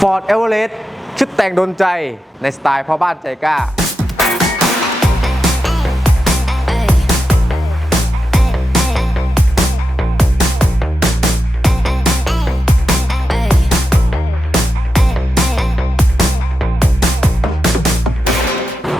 Ford Everest ชุดแต่งโดนใจในสไตล์พ่อบ้านใจกล้า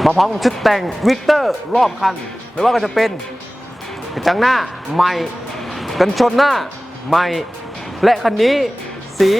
มาพร้อมกับชุดแต่งวิกเตอร์รอบคัน ไม่ว่าก็จะเป็นกระจังหน้าใหม่กันชนหน้าใหม่ และคันนี้สี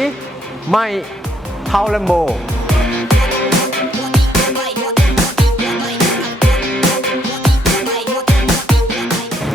ใหม่ เทาแลมโบ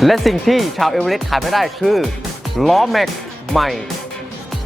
และสิ่งที่ชาวเอเวอเรสต์ขาดไม่ได้คือล้อแม็กใหม่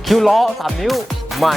คิวล้อ 3 นิ้วใหม่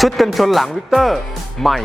ชุดกันชนหลังวิกเตอร์ใหม่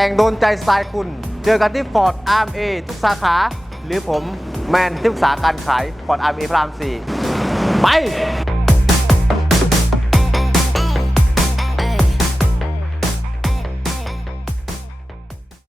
แต่งโดนใจสไตล์คุณ เจอกันที่ Ford RMA ทุกสาขา หรือผมแมนที่ปรึกษาการขาย Ford RMA พระราม4ไป